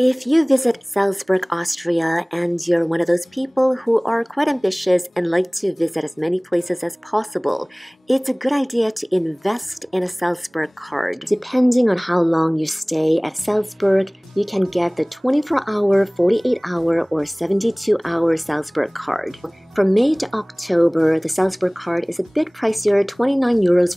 If you visit Salzburg, Austria, and you're one of those people who are quite ambitious and like to visit as many places as possible, it's a good idea to invest in a Salzburg card. Depending on how long you stay at Salzburg, you can get the 24 hour, 48 hour, or 72 hour Salzburg card. From May to October, the Salzburg card is a bit pricier, 29 euros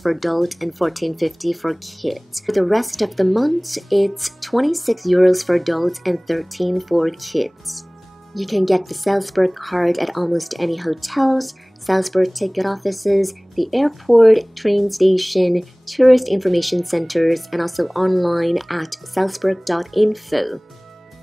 for adult and 14.50 for kids. For the rest of the month, it's 26 euros for adults and 13 for kids. You can get the Salzburg card at almost any hotels, Salzburg ticket offices, the airport, train station, tourist information centers, and also online at salzburg.info.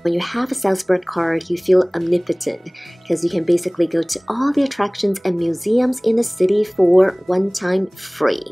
When you have a Salzburg card, you feel omnipotent because you can basically go to all the attractions and museums in the city for one time free.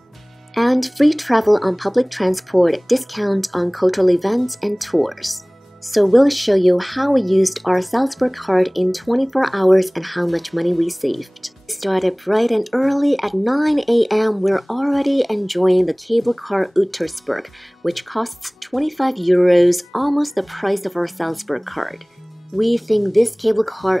And free travel on public transport, discount on cultural events and tours. So we'll show you how we used our Salzburg card in 24 hours and how much money we saved. Started bright and early at 9 a.m. We're already enjoying the cable car Untersberg, which costs 25 euros, almost the price of our Salzburg card. We think this cable car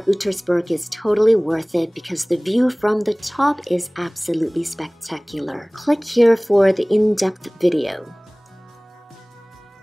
Untersberg is totally worth it because the view from the top is absolutely spectacular. Click here for the in-depth video.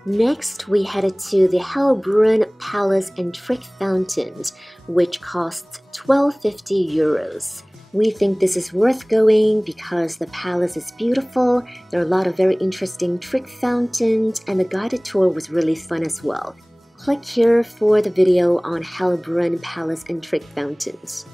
Next, we headed to the Hellbrunn Palace and Trick Fountains, which costs 12.50 euros. We think this is worth going because the palace is beautiful, there are a lot of very interesting trick fountains, and the guided tour was really fun as well. Click here for the video on Hellbrunn Palace and Trick Fountains.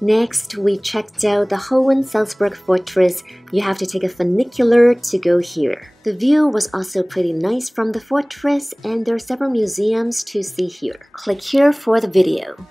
Next, we checked out the Hohensalzburg Fortress. You have to take a funicular to go here. The view was also pretty nice from the fortress and there are several museums to see here. Click here for the video.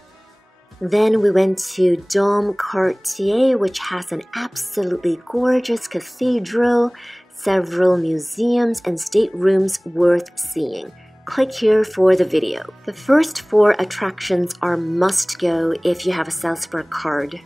Then we went to Dom Quartier, which has an absolutely gorgeous cathedral, several museums and staterooms worth seeing click here for the video. The first four attractions are must go if you have a Salzburg card.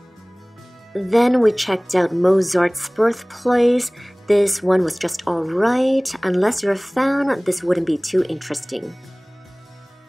Then we checked out Mozart's birthplace. This one was just alright. Unless you're a fan, this wouldn't be too interesting.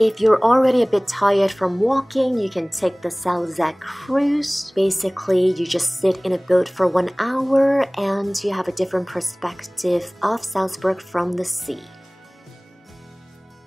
If you're already a bit tired from walking, you can take the Salzach cruise. Basically, you just sit in a boat for one hour and you have a different perspective of Salzburg from the sea.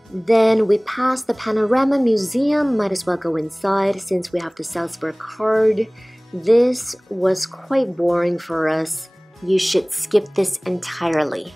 Then we passed the Panorama Museum, might as well go inside since we have the Salzburg card. This was quite boring for us. You should skip this entirely.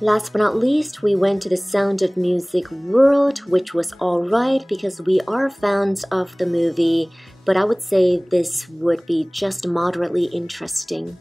Last but not least, we went to the Sound of Music World, which was alright because we are fans of the movie, but I would say this would be just moderately interesting.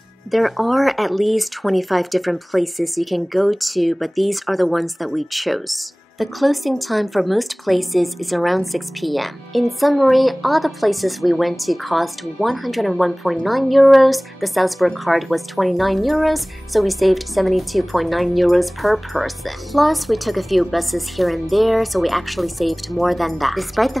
There are at least 25 different places you can go to, but these are the ones that we chose. The closing time for most places is around 6 p.m. In summary, all the places we went to cost 101.9 euros, the Salzburg card was 29 euros, so we saved 72.9 euros per person. Plus, we took a few buses here and there, so we actually saved more than that. Despite the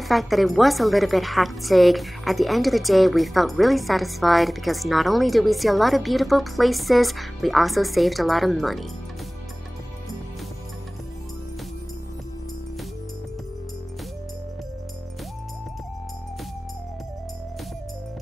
fact that it was a little bit hectic, at the end of the day, we felt really satisfied because not only did we see a lot of beautiful places, we also saved a lot of money.